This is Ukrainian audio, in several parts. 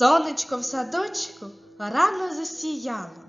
Сонечко в садочку рано засіяло.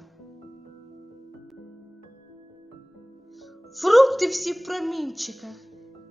Фрукти всі в промінчиках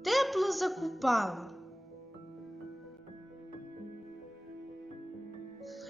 тепло закупало.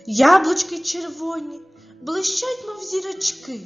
Яблучки червоні блищать, мов зірочки.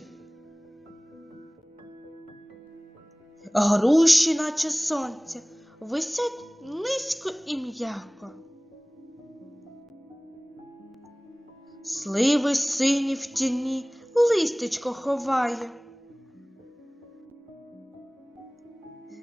Груші, наче сонця, висять низько і м'яко. Сливи сині в тіні листечко ховає.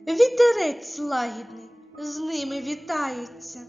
Вітерець лагідний з ними вітається.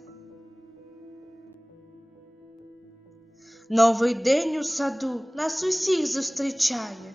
Новий день у саду нас усіх зустрічає.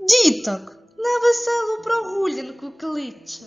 Діток на веселу прогулянку кличе.